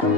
君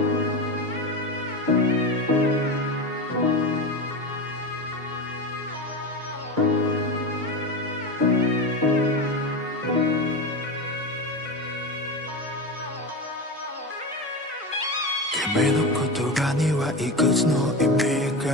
の言葉にはいくつの意味が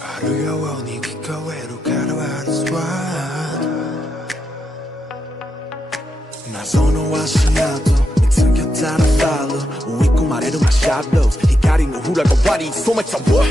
あるように聞こえる謎の足跡見つけたらファロー追い込まれるマッシャーローズ光の裏側に染めた。What?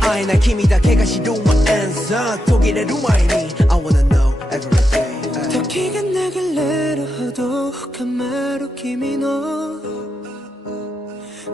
会えない君だけが知る My answer れる前に。I wanna know everything 時が流れるほど深まる君の。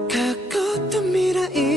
過去と未来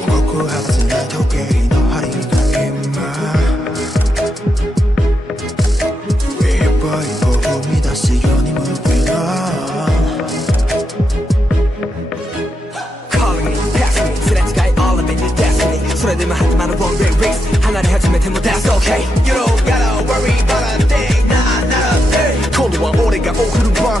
it's okay. You don't gotta worry about a thing. Nah, not a thing. 今度は俺が送る番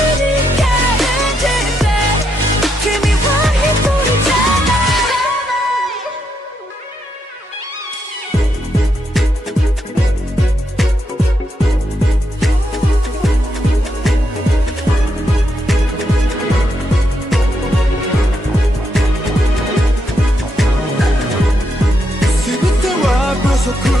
so cruel.